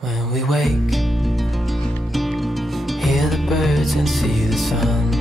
When we wake, hear the birds and see the sun.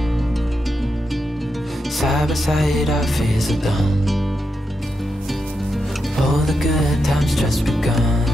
Side by side, our fears are done. Oh, the good times just begun.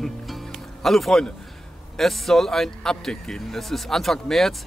Hallo Freunde, es soll ein Update geben. Es ist Anfang März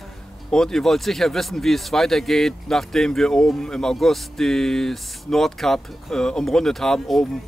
und ihr wollt sicher wissen, wie es weitergeht, nachdem wir oben im August das Nordkap äh, umrundet haben, oben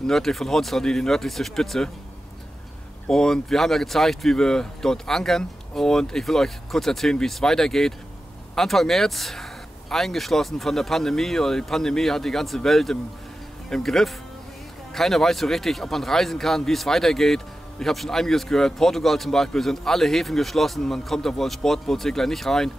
nördlich von Honstrad, die nördlichste Spitze. Und wir haben ja gezeigt, wie wir dort ankern und ich will euch kurz erzählen, wie es weitergeht. Anfang März, eingeschlossen von der Pandemie, oder die Pandemie hat die ganze Welt im, im Griff. Keiner weiß so richtig, ob man reisen kann, wie es weitergeht. Ich habe schon einiges gehört. Portugal zum Beispiel sind alle Häfen geschlossen. Man kommt da wohl als Sportbootsegler nicht rein.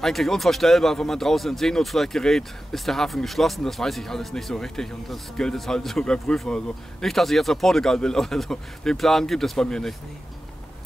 Eigentlich unvorstellbar, wenn man draußen in Seenot vielleicht gerät, ist der Hafen geschlossen. Das weiß ich alles nicht so richtig und das gilt es halt zu überprüfen. Also nicht, dass ich jetzt nach Portugal will, aber so, den Plan gibt es bei mir nicht.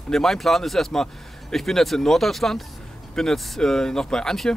Und mein Plan ist erstmal, ich bin jetzt in Norddeutschland, ich bin jetzt äh, noch bei Antje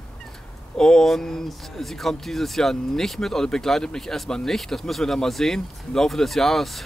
und sie kommt dieses Jahr nicht mit oder begleitet mich erstmal nicht. Das müssen wir dann mal sehen im Laufe des Jahres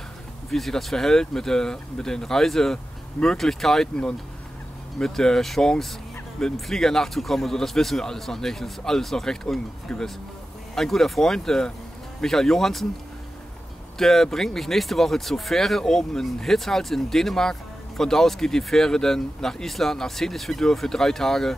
wie sich das verhält mit, der, mit den Reisemöglichkeiten und mit der Chance, mit dem Flieger nachzukommen. So, das wissen wir alles noch nicht. Das ist alles noch recht ungewiss. Ein guter Freund, der Michael Johansen, der bringt mich nächste Woche zur Fähre oben in Hitzhals in Dänemark. Von da aus geht die Fähre dann nach Island, nach Sedisfjordur für drei Tage.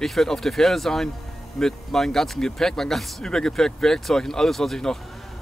Ich werde auf der Fähre sein mit meinem ganzen Gepäck, mein ganzes Übergepäck, Werkzeug und alles, was ich noch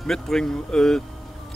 mitbringen will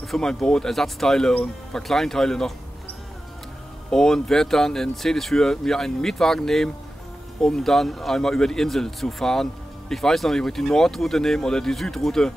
für mein Boot, Ersatzteile und ein paar Kleinteile noch. Und werde dann in Cedis für mir einen Mietwagen nehmen, um dann einmal über die Insel zu fahren. Ich weiß noch nicht, ob ich die Nordroute nehme oder die Südroute.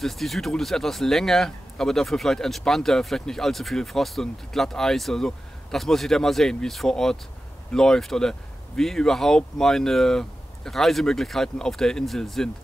Das, die Südroute ist etwas länger, aber dafür vielleicht entspannter, vielleicht nicht allzu viel Frost und Glatteis oder so. Das muss ich dann mal sehen, wie es vor Ort läuft oder wie überhaupt meine Reisemöglichkeiten auf der Insel sind.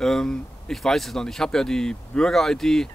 Ähm, ich weiß es noch nicht. Ich habe ja die Bürger-ID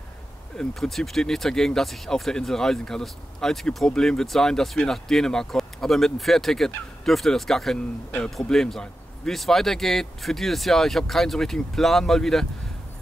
im Prinzip steht nichts dagegen, dass ich auf der Insel reisen kann. Das einzige Problem wird sein, dass wir nach Dänemark kommen. Aber mit einem Fährticket dürfte das gar kein äh, Problem sein. Wie es weitergeht für dieses Jahr, ich habe keinen so richtigen Plan mal wieder.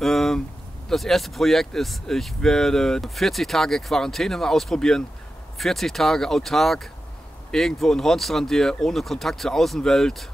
Ähm, das erste Projekt ist, ich werde 40 Tage Quarantäne mal ausprobieren. 40 Tage autark, irgendwo in Hornstrand, ohne Kontakt zur Außenwelt,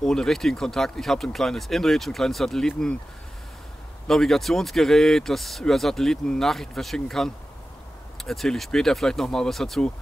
ohne richtigen Kontakt. Ich habe ein kleines InReach, ein kleines Satelliten. Navigationsgerät, das über Satelliten Nachrichten verschicken kann. Erzähle ich später vielleicht noch mal was dazu,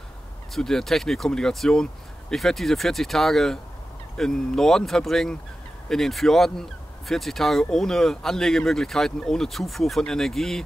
zu der Technik, Kommunikation. Ich werde diese 40 Tage im Norden verbringen, in den Fjorden. 40 Tage ohne Anlegemöglichkeiten, ohne Zufuhr von Energie,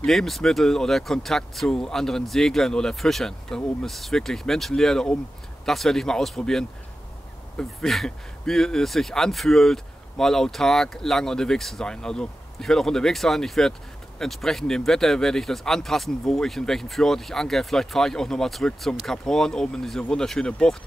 Lebensmittel oder Kontakt zu anderen Seglern oder Fischern. Da oben ist es wirklich menschenleer, da oben. Das werde ich mal ausprobieren, wie, wie es sich anfühlt, mal autark lang unterwegs zu sein. Also ich werde auch unterwegs sein. Ich werde entsprechend dem Wetter werde ich das anpassen, wo ich in welchen Fjord ich anker. Vielleicht fahre ich auch noch mal zurück zum Kap Horn, oben in diese wunderschöne Bucht.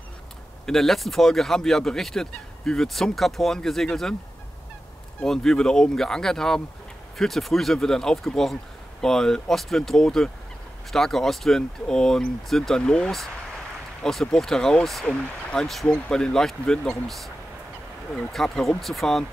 In der letzten Folge haben wir ja berichtet, wie wir zum Kap Horn gesegelt sind und wie wir da oben geankert haben. Viel zu früh sind wir dann aufgebrochen, weil Ostwind drohte, starker Ostwind und sind dann los aus der Bucht heraus, um einen Schwung bei den leichten Wind noch ums äh, Kap herumzufahren.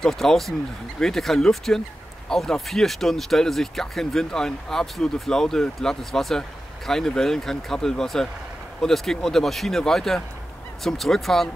Doch draußen wehte kein Lüftchen. Auch nach vier Stunden stellte sich gar kein Wind ein. Absolute Flaute, glattes Wasser, keine Wellen, kein Kappelwasser. Und es ging unter Maschine weiter. Zum Zurückfahren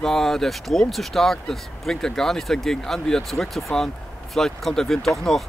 war der Strom zu stark. Das bringt ja gar nichts dagegen an, wieder zurückzufahren. Vielleicht kommt der Wind doch noch.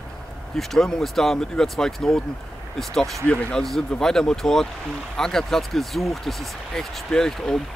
Die Strömung ist da mit über zwei Knoten. Ist doch schwierig. Also sind wir weiter Motor, einen Ankerplatz gesucht. Das ist echt spärlich da oben.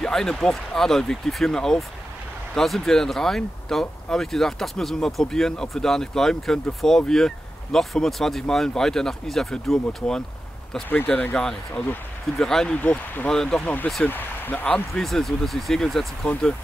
Die eine Bucht Adalweg, die fiel mir auf. Da sind wir dann rein. Da habe ich gesagt, das müssen wir mal probieren, ob wir da nicht bleiben können, bevor wir noch 25 Meilen weiter nach Isafjordur Motoren. Das bringt ja dann gar nichts. Also sind wir rein in die Bucht. Da war dann doch noch ein bisschen eine Abendbrise, sodass ich Segel setzen konnte.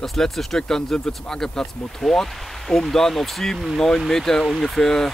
Das letzte Stück, dann sind wir zum Ankerplatz Motort, um dann auf 7, 9 Meter ungefähr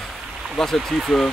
Wassertiefe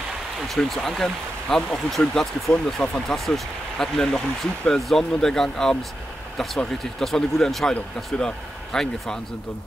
schön zu ankern. Haben auch einen schönen Platz gefunden, das war fantastisch. Hatten dann noch einen super Sonnenuntergang abends. Das war richtig, das war eine gute Entscheidung, dass wir da reingefahren sind. Und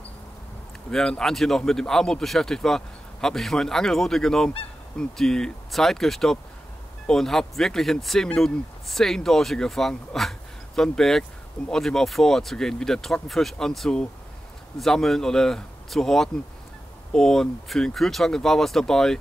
während Antje noch mit dem Armut beschäftigt war, habe ich meine Angelrute genommen und die Zeit gestoppt und habe wirklich in 10 Minuten 10 Dorsche gefangen. so einen Berg, um ordentlich mal auf Vorrat zu gehen, wieder Trockenfisch anzusammeln oder zu horten. Und für den Kühlschrank war was dabei.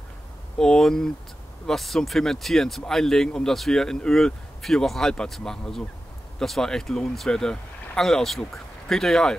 und was zum Fermentieren, zum Einlegen, um das wir in Öl vier Wochen haltbar zu machen. Also das war echt ein lohnenswerter Angelausflug. Peter Jahl.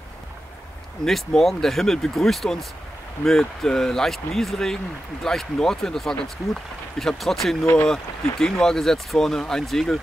Am nächsten Morgen, der Himmel begrüßt uns mit äh, leichten Nieselregen und leichten Nordwind, das war ganz gut. Ich habe trotzdem nur die Genua gesetzt vorne, ein Segel.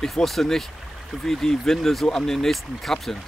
Ich wusste nicht, wie die Winde so den nächsten Kap sind.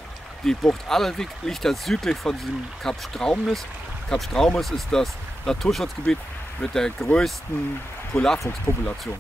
Die Bucht Adelwig liegt da südlich von diesem Kap Straumes. Kap Straumes ist das Naturschutzgebiet mit der größten Polarfuchspopulation.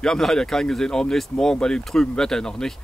Wir haben leider keinen gesehen, auch am nächsten Morgen bei dem trüben Wetter noch nicht.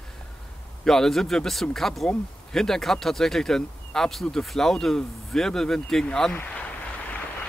Ja, dann sind wir bis zum Kap rum. Hinter dem Kap tatsächlich der absolute Flaute, Wirbelwind gegen an,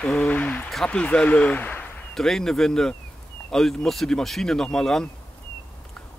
ähm, Kappelwelle, drehende Winde. Also musste die Maschine noch mal ran,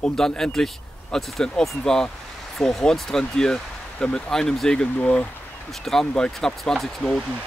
um dann endlich, als es dann offen war, vor Hornstrandier, dann mit einem Segel nur stramm bei knapp 20 Knoten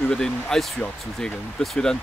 über den Eisfjord zu segeln, bis wir dann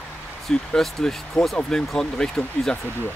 südöstlich Kurs aufnehmen konnten Richtung Isafjordur.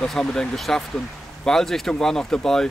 Das haben wir dann geschafft und Wahlsichtung war noch dabei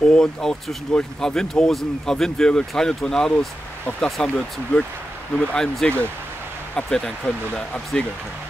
und auch zwischendurch ein paar Windhosen, ein paar Windwirbel, kleine Tornados. Auch das haben wir zum Glück nur mit einem Segel abwettern können oder absegeln können.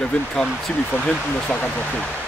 Der Wind kam ziemlich von hinten, das war ganz okay.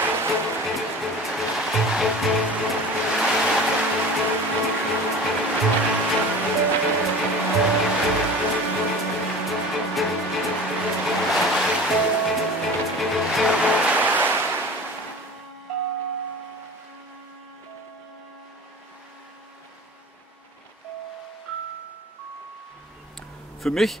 Für mich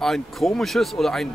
ein komisches oder ein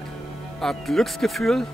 Art Glücksgefühl,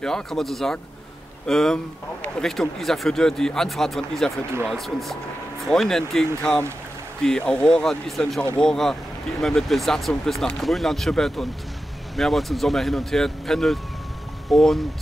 ja, kann man so sagen, ähm, Richtung Isafjordur, die Anfahrt von Isafjordur, als uns Freunde entgegenkamen, die Aurora, die isländische Aurora, die immer mit Besatzung bis nach Grönland schippert und mehrmals im Sommer hin und her pendelt. Und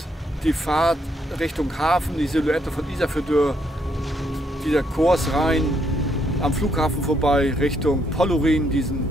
die Fahrt Richtung Hafen, die Silhouette von Isafjordur, dieser Kurs rein am Flughafen vorbei Richtung Polurin, diesen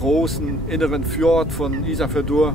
großen inneren Fjord von Isafjordur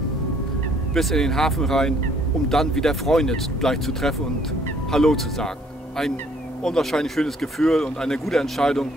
bis in den Hafen rein, um dann wieder Freunde gleich zu treffen und Hallo zu sagen. Ein unwahrscheinlich schönes Gefühl und eine gute Entscheidung,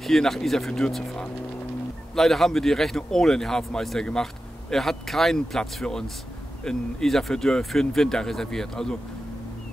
hier nach Isafjordur zu fahren. Leider haben wir die Rechnung ohne den Hafenmeister gemacht. Er hat keinen Platz für uns in Isafjordur für den Winter reserviert. Also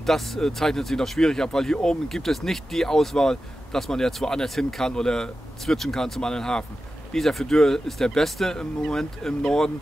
das äh, zeichnet sich noch schwierig ab, weil hier oben gibt es nicht die Auswahl, dass man jetzt woanders hin kann oder switchen kann zum anderen Hafen. Isafjordur ist der beste im Moment im Norden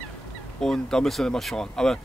und da müssen wir mal schauen. Aber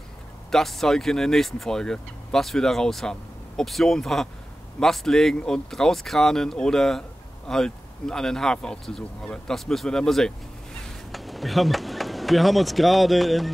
das zeige ich in der nächsten Folge, was wir da raus haben. Option war Mast legen und rauskranen oder halt einen anderen Hafen aufzusuchen. Aber das müssen wir dann mal sehen. Wir haben, wir haben uns gerade in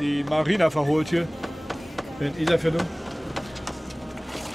die Marina verholt hier in Isafjordur.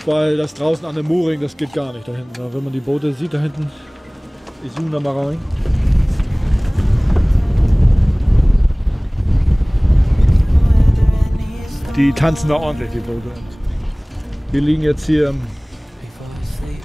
Weil das draußen an dem Mooring, das geht gar nicht da hinten. Wenn man die Boote sieht da hinten, ich zoome da mal rein. Die tanzen da ordentlich, die Boote. Wir liegen jetzt hier sleep.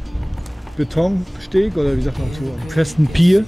Betonsteg oder wie sagt man so, am festen Pier.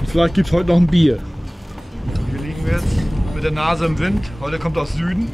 Und vielleicht gibt es heute noch ein Bier. Hier liegen wir jetzt mit der Nase im Wind. Heute kommt aus Süden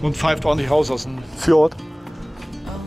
und pfeift ordentlich raus aus dem Fjord.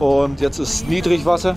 Und jetzt ist Niedrigwasser.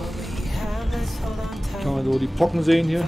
Kann man so die Pocken sehen hier.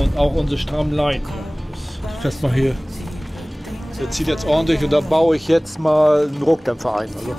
Und auch unsere strammen Leinen. Das fest mal hier. Der zieht jetzt ordentlich und da baue ich jetzt mal einen Ruckdämpfer ein. Also,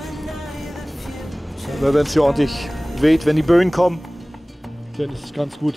wenn es hier ordentlich weht, wenn die Böen kommen, dann ist es ganz gut,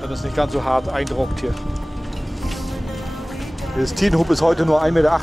wenn es nicht ganz so hart eindruckt hier. Das Tidenhub ist heute nur 1,80 Meter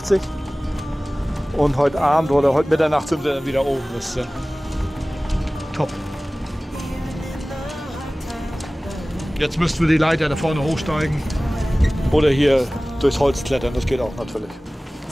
und heute Abend oder heute Mitternacht sind wir dann wieder oben. Das ist dann Jetzt müssten wir die Leiter da vorne hochsteigen oder hier durchs Holz klettern, das geht auch natürlich.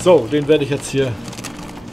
So, den werde ich jetzt hier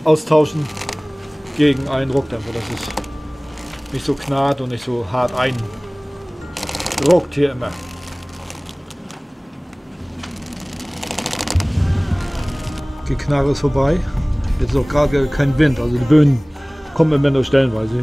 austauschen gegen einen Ruckdämpfer, dass es nicht so knarrt und nicht so hart einruckt hier immer. Geknarre ist vorbei. Jetzt ist auch gerade kein Wind, also die Böen kommen immer nur stellenweise.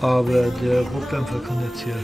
Aber der Ruckdämpfer kann jetzt hier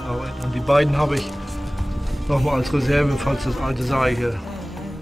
arbeiten. Und die beiden habe ich nochmal als Reserve, falls das alte Seil hier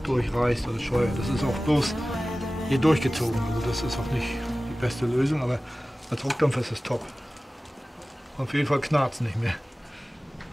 durchreißt oder scheuert. Das ist auch bloß hier durchgezogen. Also das ist auch nicht die beste Lösung, aber als Ruckdämpfer ist es top. Auf jeden Fall knarrt es nicht mehr.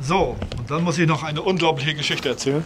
So, und dann muss ich noch eine unglaubliche Geschichte erzählen.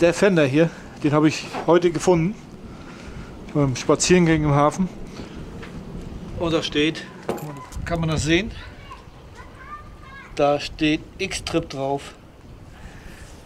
Der Fender hier, den habe ich heute gefunden. Beim Spaziergang im Hafen. Und da steht, kann man das sehen? Da steht X-Trip drauf.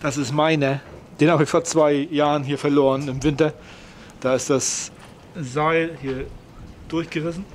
Das ist meiner. Den habe ich vor zwei Jahren hier verloren im Winter. Da ist das Seil hier durchgerissen.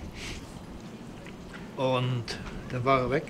Und dann war er weg.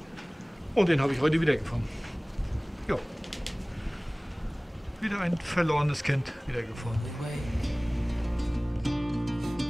Und den habe ich heute wieder gefunden. Ja. Wieder ein verlorenes Kind wiedergefunden.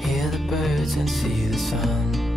Hear the birds and see the sun.